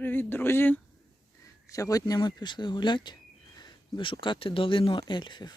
Привіт, друзі! Сьогодні ми пішли гуляти, шукати долину ельфів.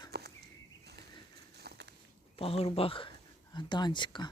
По горбах Гданська.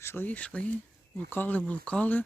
Йшли, йшли, блукали, блукали.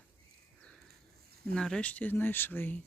І нарешті знайшли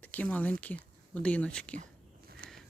такі маленькі будиночки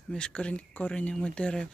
між коренями дерев.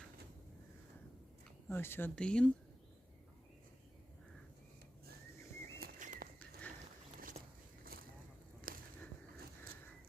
Ось один.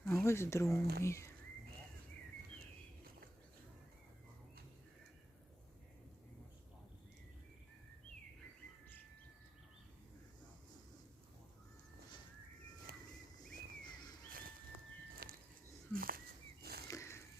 А ось другий.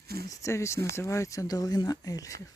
Місцевість називається Долина Ельфів.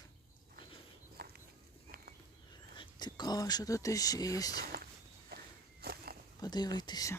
Цікаво, що тут іще є. Подивитися.